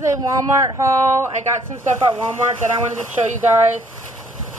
is a Walmart haul. I got some stuff at Walmart that I wanted to show you guys.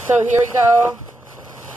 So here we go.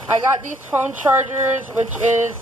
I got these phone chargers, which is,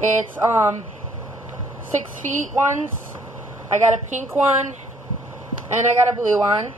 it's um, six feet ones. I got a pink one, and I got a blue one,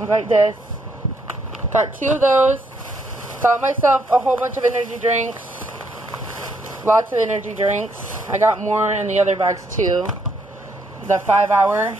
like this. Got two of those. Got myself a whole bunch of energy drinks. Lots of energy drinks. I got more in the other bags too. The five hour.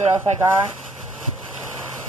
What else I got.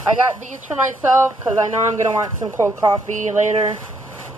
I got these for myself because I know I'm going to want some cold coffee later.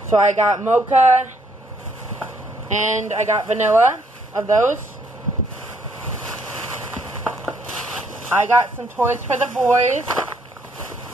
So I got mocha and I got vanilla of those. I got some toys for the boys.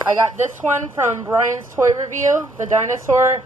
I got this one from Ryan's Toy Review, the dinosaur.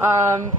Um,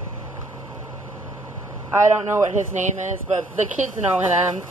I don't know what his name is, but the kids know him.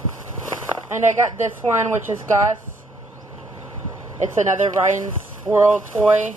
And I got this one, which is Gus. It's another Ryan's World toy.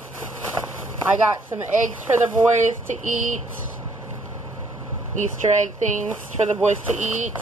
I got some eggs for the boys to eat. Easter egg things for the boys to eat.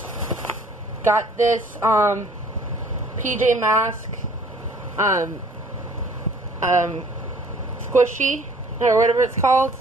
Got this um, PJ Mask um, um, squishy or whatever it's called.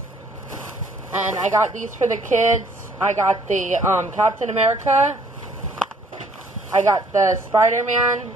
And I got these for the kids. I got the um, Captain America. I got the Spider-Man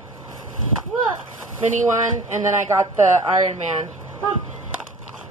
mini one, and then I got the Iron Man.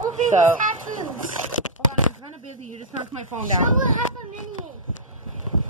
Open So- tattoos. Hold on, I'm kind of busy. You just knocked my phone Show down. what have a mini egg.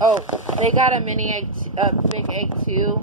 Oh, they got a mini egg, a big egg too,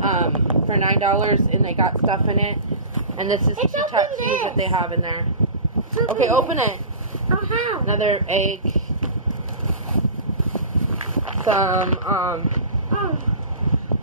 um, for nine dollars, and they got stuff in it. And this is It's two open tattoos this. that they have in there. Open Okay, it. open it. Oh, how? Another egg. Some um, Oh.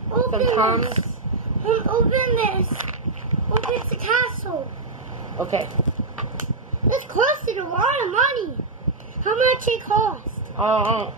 some Open tums. Um, open this. Open the castle. Okay. This costed a lot of money. How much it cost? Oh,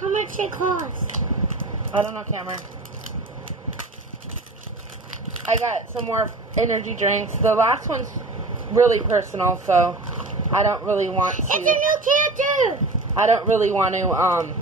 How much it cost? I don't know, Cameron. I got some more energy drinks. The last one's really personal, so I don't really want to. It's a new character. I don't really want to um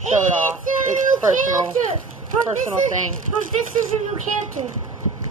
show it off. It's a It's new personal. character. Oh, personal is, thing. Oh, this is a new character.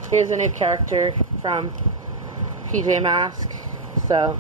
Here's a new character from PJ Mask. So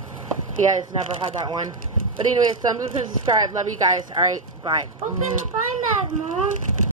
he has never had that one. But anyway, so I'm going to subscribe. Love you guys. All right, bye. Open the blind bag, Mom.